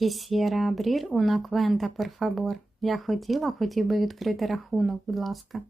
Abrir una cuenta, por favor. Я хотіла, хотів би відкрити рахунок, будь ласка.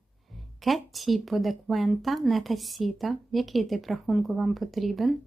Ке Che tipo de cuenta necesita? Який тип рахунку вам потрібен?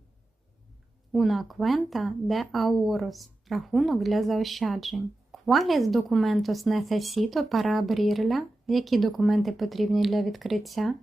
Una cuenta de ahorros. Рахунок для заощаджень. Quales documentos necesito para abrirla? Які документи потрібні для відкриття?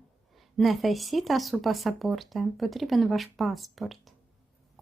Necesita su pasaporte. Потрібен ваш паспорт.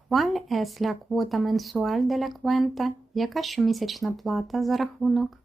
¿Cuál es la cuota mensual de la cuenta? Яка щомісячна плата за рахунок?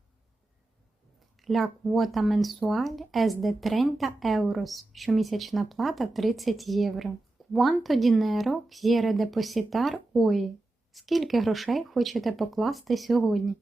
La cuota mensual es de 30 euros. Щомісячна плата 30 євро. Quanto dinero quiere depositar hoy? Скільки грошей хочете покласти сьогодні?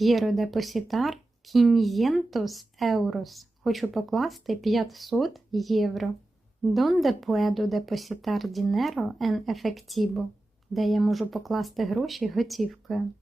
Quiero depositar 500 euros. Хочу покласти 500 євро. Donde puedo depositar dinero en efectivo? Де я можу покласти гроші готівкою?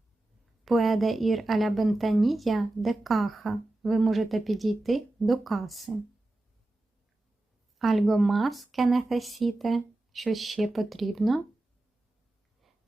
Ir a la ventanilla de caja. Ви можете підійти до каси. Más que necesite? Що ще потрібно?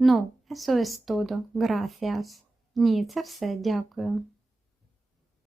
No, eso es todo. Gracias. Ні, це все, дякую.